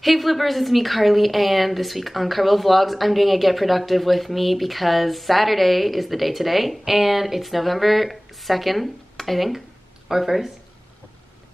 Hey flippers, it's me Carly and this week on Cartwheel Vlogs I'm doing a Get Productive with me because Saturday is the day today and it's November 2nd, I think, or 1st.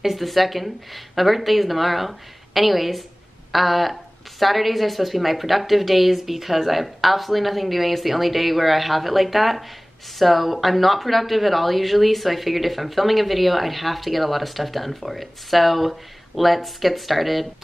It's the 2nd. My birthday is tomorrow. Anyways, uh, Saturdays are supposed to be my productive days because I have absolutely nothing doing. It's the only day where I have it like that. So I'm not productive at all usually, so I figured if I'm filming a video, I'd have to get a lot of stuff done for it. So let's get started.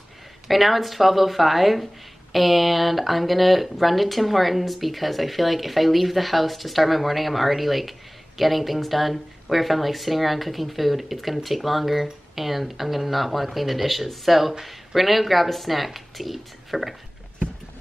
Right now it's 12.05 and I'm gonna run to Tim Hortons because I feel like if I leave the house to start my morning, I'm already like getting things done. Where if I'm like sitting around cooking food, it's gonna take longer and I'm gonna not wanna clean the dishes. So we're gonna go grab a snack to eat for breakfast.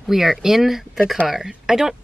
We are in the car. I don't,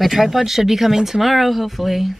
my tripod should be coming tomorrow, hopefully.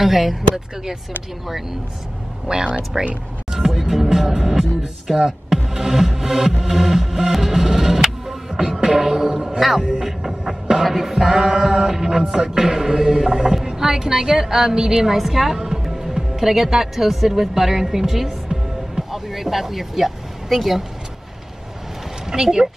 Okay, let's go get some Tim Hortons. Wow, that's bright. Waking up to the sky. Ow. I'll be fine once I get ready. Hi, can I get a medium ice cap? Can I get that toasted with butter and cream cheese? I'll be right back with your food. Yeah, thank you. Thank you.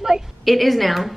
It is now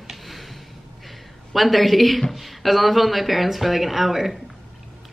1.30. I was on the phone with my parents for like an hour.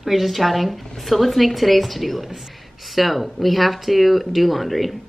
We were just chatting. So let's make today's to-do list. So we have to do laundry,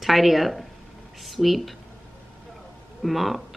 tidy up, sweep, mop,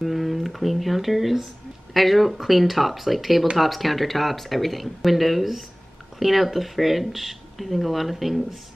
mm, clean counters. I wrote clean tops, like tabletops, countertops, everything. Windows, clean out the fridge. I think a lot of things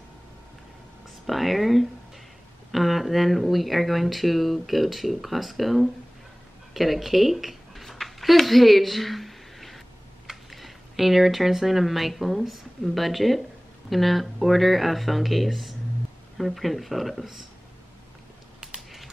expire. Uh, then we are going to go to Costco, get a cake. This page. I need to return something to Michael's. Budget. I'm gonna order a phone case. Print photos.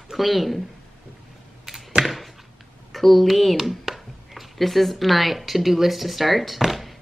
Clean. Clean. This is my to-do list to start.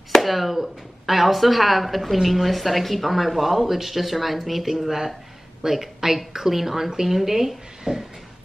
So I also have a cleaning list that I keep on my wall, which just reminds me things that like I clean on cleaning day.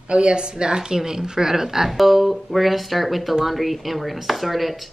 Oh yes, vacuuming, forgot about that. So we're gonna start with the laundry and we're gonna sort it.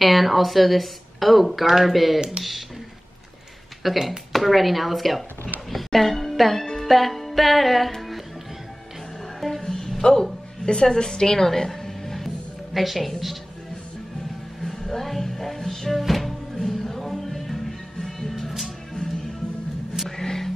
And also this, oh, garbage. Okay, we're ready now, let's go. Ba, ba, ba, ba, da. Oh, this has a stain on it. I changed.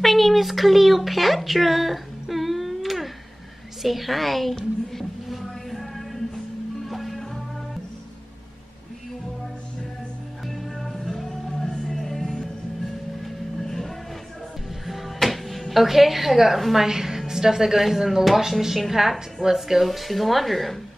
My name is Cleopatra. Mwah. Say hi. Okay, I got my stuff that goes in the washing machine packed. Let's go to the laundry room.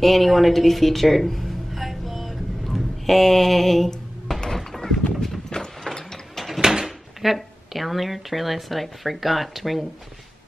Annie wanted to be featured. Hi, vlog. Hey. I got down there to realize that I forgot to bring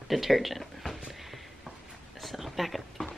detergent. So back up.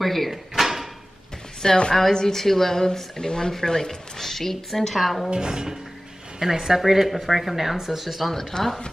We're here. So I always do two loads. I do one for like sheets and towels. And I separate it before I come down so it's just on the top.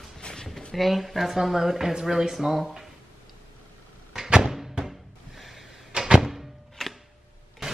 Okay, that's one load and it's really small.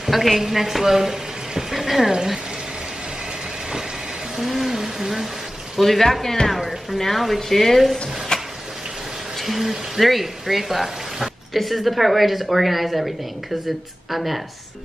Okay, next load. we'll be back in an hour from now, which is two, three, three o'clock. This is the part where I just organize everything because it's a mess.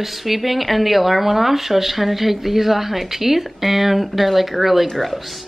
Was sweeping and the alarm went off, so I was trying to take these off my teeth and they're like really gross.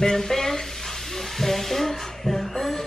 Bam, bam, bam, bam, bam, bam.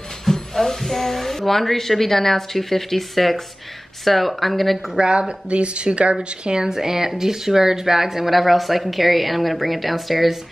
Okay. Laundry should be done now, it's 2.56. So I'm gonna grab these two garbage cans and these two garbage bags and whatever else I can carry and I'm gonna bring it downstairs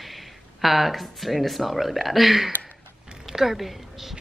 Uh, because it's starting to smell really bad. Garbage.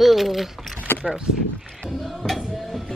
Ugh, gross.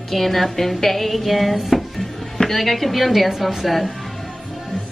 Getting up in Vegas. I feel like I could be on Dance Moms set.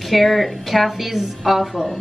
Care Kathy's awful.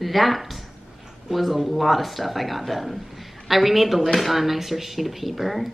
That was a lot of stuff I got done. I remade the list on a nicer sheet of paper.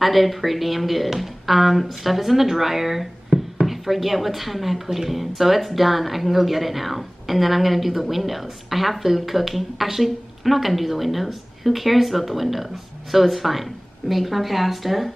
I did pretty damn good. Um, stuff is in the dryer. I forget what time I put it in. So it's done. I can go get it now. And then I'm gonna do the windows. I have food cooking. Actually, I'm not gonna do the windows. Who cares about the windows? So it's fine. Make my pasta,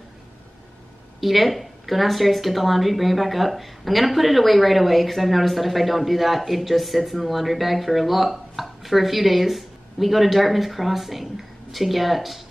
eat it, go downstairs, get the laundry, bring it back up. I'm gonna put it away right away because I've noticed that if I don't do that, it just sits in the laundry bag for a lot, for a few days. We go to Dartmouth Crossing to get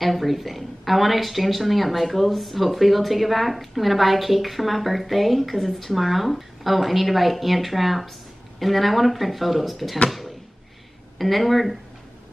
everything. I want to exchange something at Michael's. Hopefully they'll take it back. I'm gonna buy a cake for my birthday because it's tomorrow. Oh, I need to buy ant traps. And then I want to print photos potentially. And then we're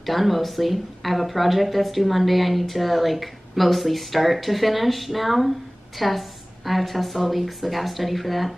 done mostly. I have a project that's due Monday. I need to like mostly start to finish now. Tests, I have tests all week, so I got to study for that.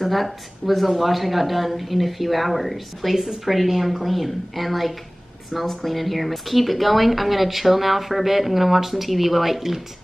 So that was a lot I got done in a few hours. The place is pretty damn clean and like smells clean in here. Let's keep it going. I'm gonna chill now for a bit. I'm gonna watch some TV while I eat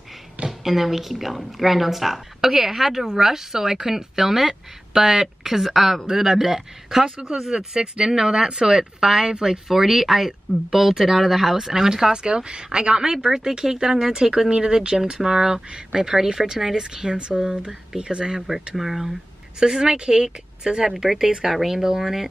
and then we keep going. Grind don't stop. Okay, I had to rush so I couldn't film it, but cause uh, blah, blah, blah. Costco closes at six, didn't know that. So at five, like 40, I bolted out of the house and I went to Costco. I got my birthday cake that I'm gonna take with me to the gym tomorrow. My party for tonight is canceled because I have work tomorrow. So this is my cake. It says happy birthday, it's got rainbow on it.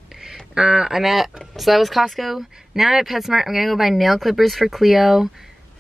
Uh, I'm at, so that was Costco. Now I'm at PetSmart, I'm gonna go buy nail clippers for Cleo.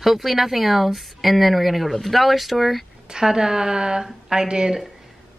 Hopefully nothing else. And then we're gonna go to the dollar store. Ta-da! I did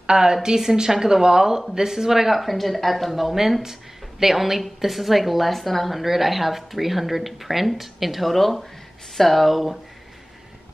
a decent chunk of the wall. This is what I got printed at the moment. They only, this is like less than 100. I have 300 to print in total. So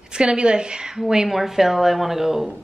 it's gonna be like way more fill. I wanna go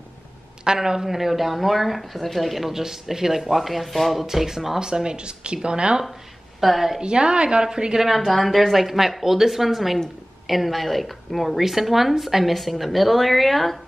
I don't know if I'm gonna go down more because I feel like it'll just, if you like walk against the wall, it'll take some off. So I may just keep going out. But yeah, I got a pretty good amount done. There's like my oldest ones, my in my like more recent ones, I'm missing the middle area.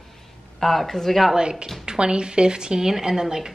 Uh, Cause we got like 2015 and then like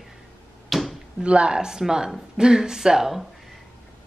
last month. so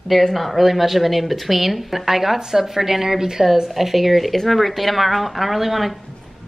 there's not really much of an in-between. I got sub for dinner because I figured it's my birthday tomorrow. I don't really wanna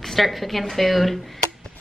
start cooking food.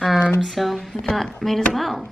Um, so I thought might as well.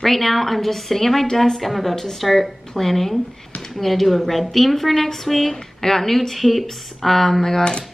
Right now I'm just sitting at my desk. I'm about to start planning. I'm gonna do a red theme for next week. I got new tapes. Um, I got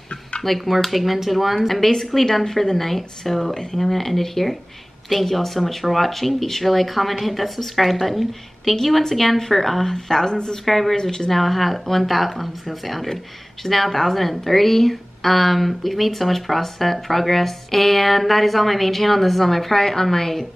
like more pigmented ones. I'm basically done for the night, so I think I'm gonna end it here. Thank you all so much for watching. Be sure to like, comment, hit that subscribe button. Thank you once again for a thousand subscribers, which is now 1,000, I was gonna say 100, which is now 1,030. Um, we've made so much process, progress and that is on my main channel and this is on my pri on my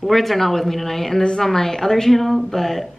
words are not with me tonight and this is on my other channel but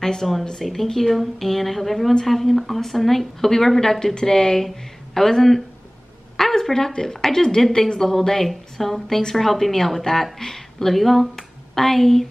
I still wanted to say thank you and I hope everyone's having an awesome night. Hope you were productive today. I wasn't, I was productive. I just did things the whole day. So thanks for helping me out with that. Love you all. Bye.